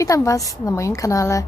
Witam Was na moim kanale.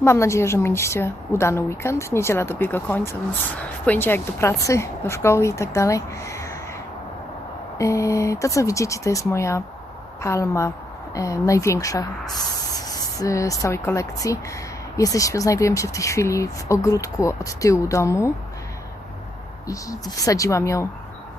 Mam nadzieję, że mieliście udany weekend. Niedziela dobiega końca, więc w poniedziałek do pracy, do szkoły i tak dalej. Yy, To, co widzicie, to jest moja palma yy, największa z, z całej kolekcji. Jesteśmy, znajdujemy się w tej chwili w ogródku od tyłu domu i wsadziłam ją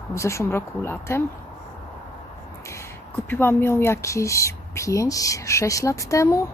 w zeszłym roku latem. Kupiłam ją jakieś 5-6 lat temu.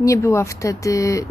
Nie była wtedy,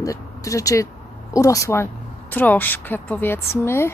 rzeczy urosła troszkę powiedzmy.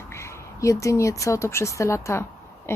Jedynie co to przez te lata e,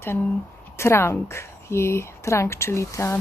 ten trunk, jej trunk, czyli ta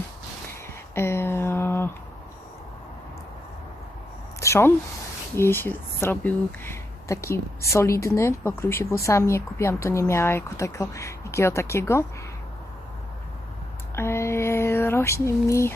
e, trzon, jej się zrobił taki solidny, pokrył się włosami. Jak kupiłam, to nie miała jako tako, jakiego takiego. Eee, rośnie mi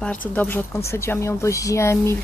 bardzo dobrze, odkąd sadziłam ją do ziemi.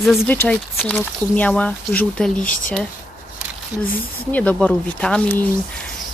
Zazwyczaj co roku miała żółte liście z niedoboru witamin,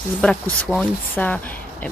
z braku słońca. Eee,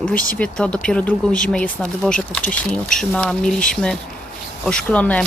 Właściwie to dopiero drugą zimę jest na dworze, bo wcześniej ją trzymałam. Mieliśmy oszklone,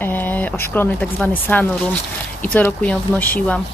e, oszklony tak zwany sunroom i co roku ją wnosiłam,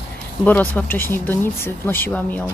bo rosła wcześniej w donicy, wnosiłam ją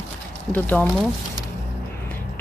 do domu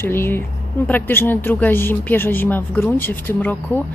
czyli praktycznie druga pierwsza zima w gruncie w tym roku,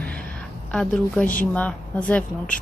a druga zima na zewnątrz.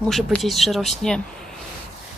Muszę powiedzieć, że rośnie,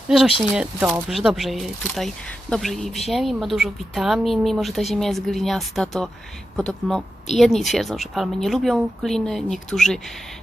że rośnie dobrze, dobrze jej tutaj, dobrze jej w ziemi, ma dużo witamin, mimo że ta ziemia jest gliniasta, to podobno jedni twierdzą, że palmy nie lubią gliny, niektórzy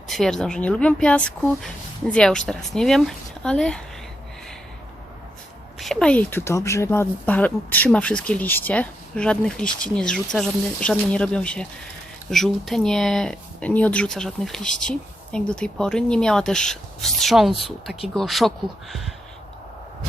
twierdzą, że nie lubią piasku, więc ja już teraz nie wiem, ale Chyba jej tu dobrze, ma, trzyma wszystkie liście, żadnych liści nie zrzuca, żadne, żadne nie robią się żółte, nie, nie odrzuca żadnych liści, jak do tej pory. Nie miała też wstrząsu, takiego szoku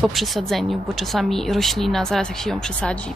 po przesadzeniu, bo czasami roślina, zaraz jak się ją przesadzi,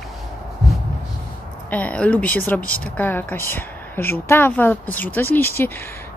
e, lubi się zrobić taka jakaś żółtawa, pozrzucać liście.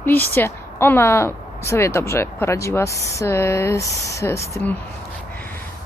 liście. Ona sobie dobrze poradziła z, z, z tym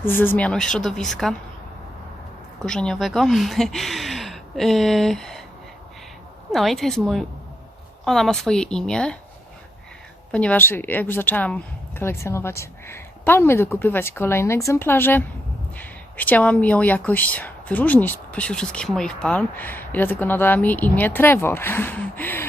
ze zmianą środowiska korzeniowego. Yy, no i to jest mój. Ona ma swoje imię, ponieważ jak już zaczęłam kolekcjonować palmy, dokupywać kolejne egzemplarze, chciałam ją jakoś wyróżnić spośród wszystkich moich palm i dlatego nadałam jej imię Trevor.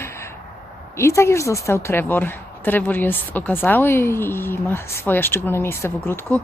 I tak już został Trevor. Trevor jest okazały i ma swoje szczególne miejsce w ogródku.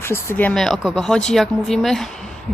Wszyscy wiemy o kogo chodzi, jak mówimy,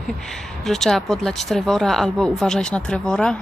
że trzeba podlać Trevora albo uważać na Trevora.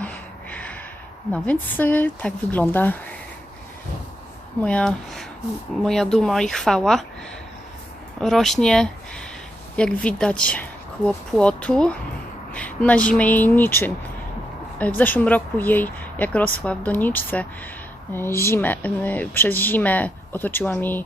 No więc y, tak wygląda moja, moja duma i chwała. Rośnie, jak widać, koło płotu. Na zimę jej niczym. W zeszłym roku jej, jak rosła w doniczce, y, zimę, y, przez zimę otoczyłam jej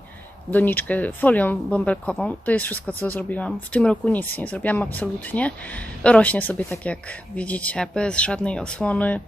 doniczkę folią bąbelkową. To jest wszystko, co zrobiłam. W tym roku nic nie zrobiłam absolutnie. Rośnie sobie tak, jak widzicie, bez żadnej osłony,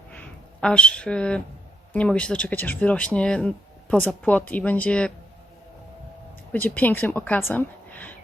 aż y, nie mogę się doczekać, aż wyrośnie poza płot i będzie, będzie pięknym okazem.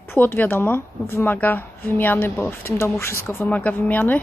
Płot, wiadomo, wymaga wymiany, bo w tym domu wszystko wymaga wymiany.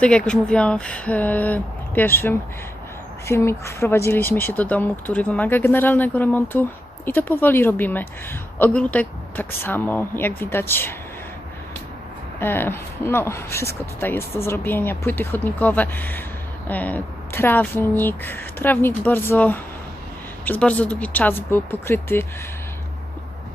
Tak jak już mówiłam w e, pierwszym filmiku, wprowadziliśmy się do domu, który wymaga generalnego remontu i to powoli robimy. Ogródek tak samo, jak widać. E, no, wszystko tutaj jest do zrobienia. Płyty chodnikowe, e, trawnik. Trawnik bardzo, przez bardzo długi czas był pokryty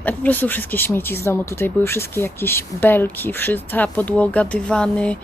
e, po prostu wszystkie śmieci z domu tutaj były, wszystkie jakieś belki, cała podłoga, dywany,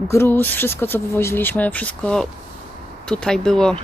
gruz, wszystko co wywoziliśmy, wszystko tutaj było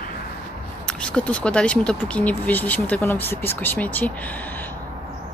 wszystko tu składaliśmy, dopóki nie wywieźliśmy tego na wysypisko śmieci.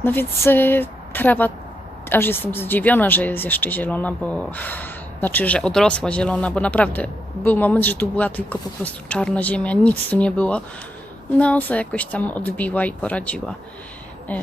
No więc y, trawa, aż jestem zdziwiona, że jest jeszcze zielona, bo znaczy, że odrosła zielona, bo naprawdę był moment, że tu była tylko po prostu czarna ziemia, nic tu nie było. No, co jakoś tam odbiła i poradziła. Yy...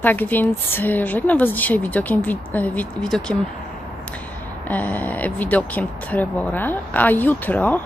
Tak więc y, żegnam Was dzisiaj widokiem, wi, wi, widokiem, e, widokiem Trevora, a jutro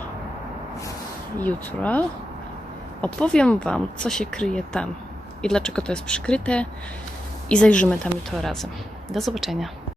jutro opowiem Wam, co się kryje tam i dlaczego to jest przykryte i zajrzymy tam jutro razem. Do zobaczenia.